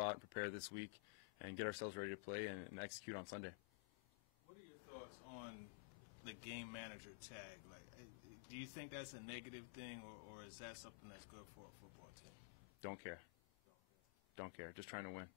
go out and prepare this week and get ourselves ready to play and, and execute on Sunday. What are your thoughts on the game manager tag? Like, eh, do you think that's a negative thing, or, or is that something that's good for a football team? Don't care. Don't care. Just trying to win.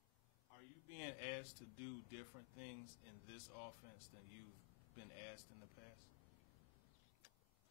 Are you being asked to do different things in this offense than you've been asked in the past?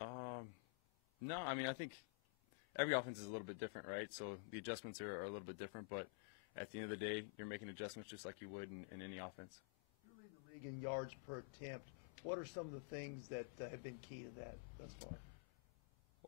Um, no, I mean I think every offense is a little bit different, right? So the adjustments are, are a little bit different, but at the end of the day, you're making adjustments just like you would in, in any offense. You're leading the league in yards per attempt. What are some of the things that uh, have been key to that thus far?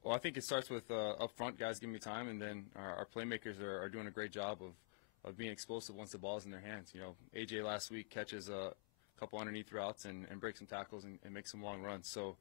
Well, I think it starts with uh, up front, guys giving me time, and then our, our playmakers are, are doing a great job of, of being explosive once the ball's in their hands. You know, AJ last week catches a couple underneath routes and, and breaks some tackles and, and makes some long runs. So,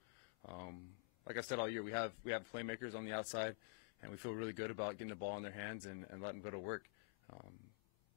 um, like I said all year, we have we have playmakers on the outside, and we feel really good about getting the ball in their hands and, and letting them go to work.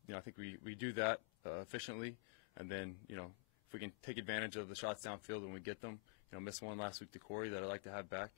You know, I think we, we do that uh, efficiently, and then you know if we can take advantage of the shots downfield when we get them. You know, missed one last week to Corey that I'd like to have back,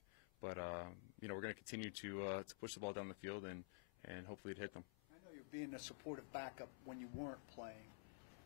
but uh, you know we're going to continue to uh, to push the ball down the field and and hopefully it hit them. I know you're being a supportive backup when you weren't playing,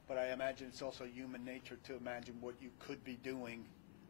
but I imagine it's also human nature to imagine what you could be doing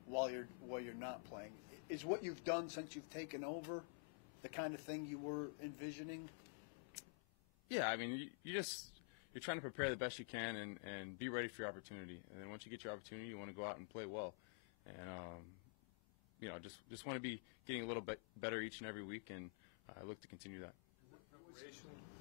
while you're while you're not playing. Is what you've done since you've taken over the kind of thing you were envisioning? Yeah, I mean, you, you just you're trying to prepare the best you can and, and be ready for your opportunity. And then once you get your opportunity, you want to go out and play well. And um, you know, just just want to be getting a little bit better each and every week, and I look to continue that.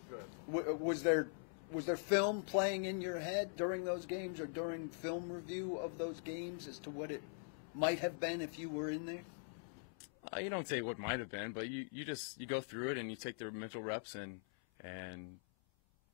Good. Was there was there film playing in your head during those games or during film review of those games as to what it might have been if you were in there? Uh, you don't say what might have been, but you, you just you go through it and you take the mental reps and and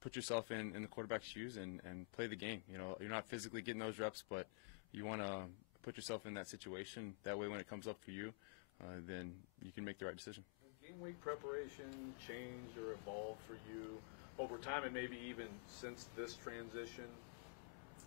put yourself in, in the quarterback's shoes and, and play the game. You know, you're not physically getting those reps, but you want to put yourself in that situation. That way, when it comes up for you, uh, then you can make the right decision. Game week preparation changed or evolved for you over time, and maybe even since this transition?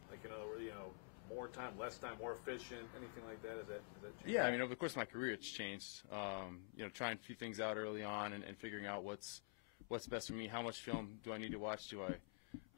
Like in other words, you know, more time, less time, more efficient, anything like that? Is that is that changed? Yeah, I mean, over the course of my career, it's changed. Um, you know, trying a few things out early on and, and figuring out what's what's best for me. How much film do I need to watch? Do I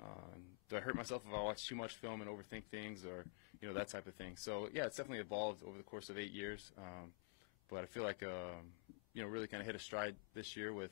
um, do I hurt myself if I watch too much film and overthink things, or you know that type of thing? So yeah, it's definitely evolved over the course of eight years. Um, but I feel like um, you know really kind of hit a stride this year with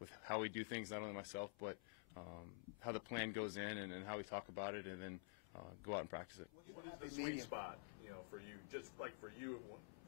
with how we do things, not only myself, but um, how the plan goes in and, and how we talk about it, and then uh, go out and practice it. What is the sweet spot, you know, for you? Just like for you,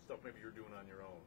stuff maybe you're doing on your own.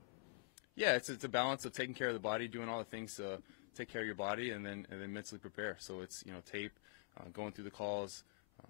Yeah, it's it's a balance of taking care of the body, doing all the things to take care of your body, and then and then mentally prepare. So it's you know tape, uh, going through the calls,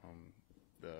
um, the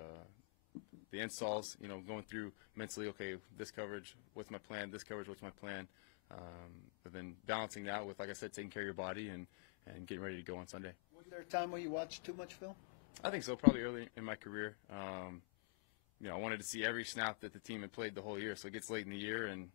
the installs. You know, going through mentally. Okay, this coverage, what's my plan? This coverage, what's my plan? Um, but then balancing that with, like I said, taking care of your body and and getting ready to go on Sunday. Was there a time where you watched too much film? I think so. Probably early in my career. Um, you know, I wanted to see every snap that the team had played the whole year. So it gets late in the year, and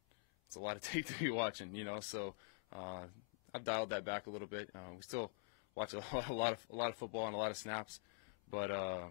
it's a lot of tape to be watching. You know, so uh, I've dialed that back a little bit. Uh, we still watch a, a lot of a lot of football and a lot of snaps, but uh,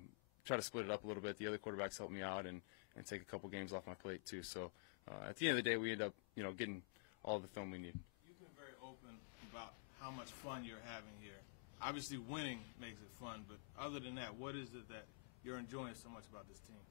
try to split it up a little bit. The other quarterbacks help me out and and take a couple games off my plate too. So uh, at the end of the day, we end up you know getting all the film we need. You've been very open about how much fun you're having here. Obviously, winning makes it fun, but other than that, what is it that you're enjoying so much about this team?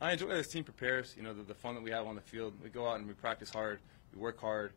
I enjoy this team prepares. You know, the, the fun that we have on the field. We go out and we practice hard. We work hard,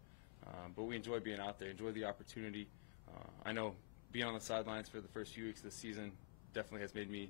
um, but we enjoy being out there. Enjoy the opportunity. Uh, I know being on the sidelines for the first few weeks of the season definitely has made me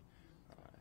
uh,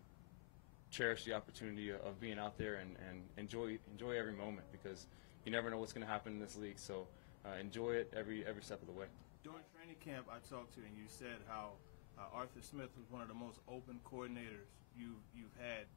cherish the opportunity of being out there and, and enjoy enjoy every moment because you never know what's going to happen in this league. So uh, enjoy it every every step of the way. During training camp, I talked to you, and you said how uh, Arthur Smith was one of the most open coordinators you you've had.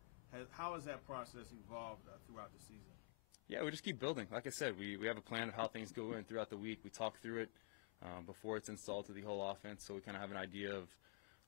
How has that process evolved uh, throughout the season? Yeah, we just keep building. Like I said, we, we have a plan of how things go in throughout the week. We talk through it um, before it's installed to the whole offense, so we kind of have an idea of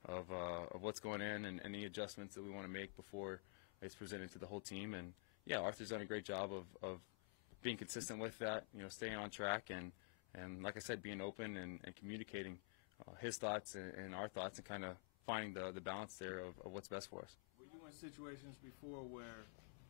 of, uh, of what's going in and any adjustments that we want to make before it's presented to the whole team. And yeah, Arthur's done a great job of, of being consistent with that. You know, staying on track and and like I said, being open and, and communicating uh, his thoughts and, and our thoughts and kind of finding the the balance there of, of what's best for us. Were you in situations before where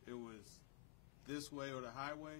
it was this way or the highway?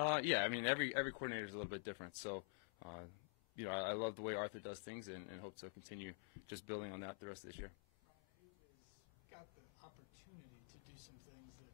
Uh, yeah, I mean every every coordinator is a little bit different. So, uh, you know, I, I love the way Arthur does things and, and hope to continue just building on that the rest of this year. AJ's got the opportunity to do some things that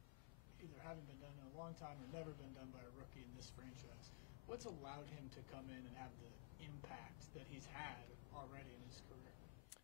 either haven't been done in a long time or never been done by a rookie in this franchise. What's allowed him to come in and have the impact that he's had already in his career?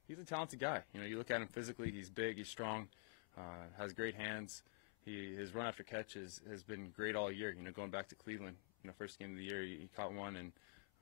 He's a talented guy. You know, you look at him physically; he's big, he's strong, uh, has great hands. He his run after catch is, has been great all year. You know, going back to Cleveland, you know, first game of the year, he, he caught one, and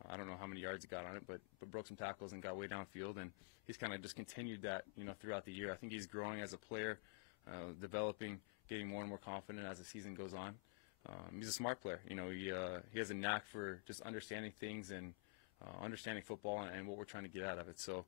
uh, I don't know how many yards he got on it, but but broke some tackles and got way downfield, and he's kind of just continued that, you know, throughout the year. I think he's growing as a player, uh, developing, getting more and more confident as the season goes on. Um, he's a smart player. You know, he uh, he has a knack for just understanding things and uh, understanding football and, and what we're trying to get out of it. So.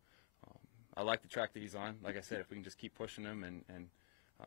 Um, I like the track that he's on. Like I said, if we can just keep pushing him and, and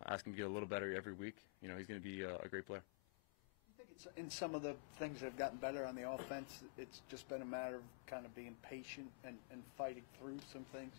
ask him to get a little better every week, you know, he's going to be a, a great player. I think it's in some of the things that have gotten better on the offense. It's just been a matter of kind of being patient and, and fighting through some things.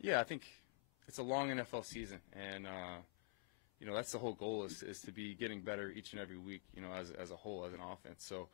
Yeah, I think it's a long NFL season, and uh, you know that's the whole goal is, is to be getting better each and every week. You know, as as a whole, as an offense. So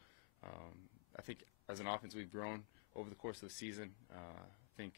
um, I think as an offense, we've grown over the course of the season. Uh, I think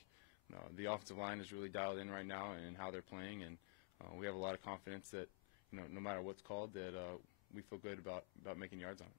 you know, the offensive line is really dialed in right now and how they're playing, and uh, we have a lot of confidence that you know no matter what's called, that uh, we feel good about about making yards on it.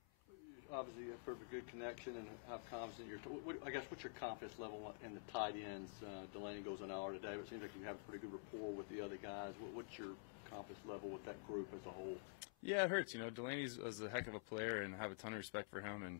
Obviously, you have a perfect good connection and have confidence in your. What, I guess what's your confidence level in the tight ends? Uh, Delanie goes on IR today, but it seems like you have a pretty good rapport with the other guys. What, what's your confidence level with that group as a whole? Yeah, it hurts. You know, Delanie's was a heck of a player, and I have a ton of respect for him. And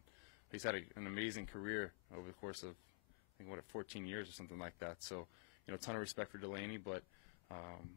he's had a, an amazing career over the course of, I think, what, 14 years or something like that. So, you know, a ton of respect for Delanie, but, um,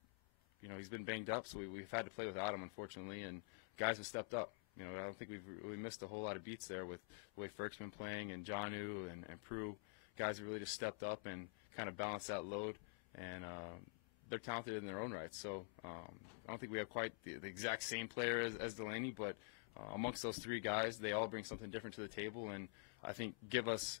you know, he's been banged up, so we, we've had to play without him, unfortunately. And guys have stepped up. You know, I don't think we've we missed a whole lot of beats there with the way Ferk's been playing and Jonnu and, and Prue. Guys have really just stepped up and kind of balanced that load. And um, they're talented in their own right. So um, I don't think we have quite the, the exact same player as, as Delanie, but uh, amongst those three guys, they all bring something different to the table, and I think give us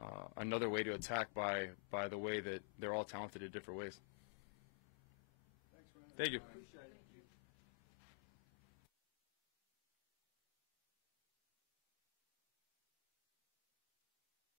uh, another way to attack by by the way that they're all talented in different ways. Thank you.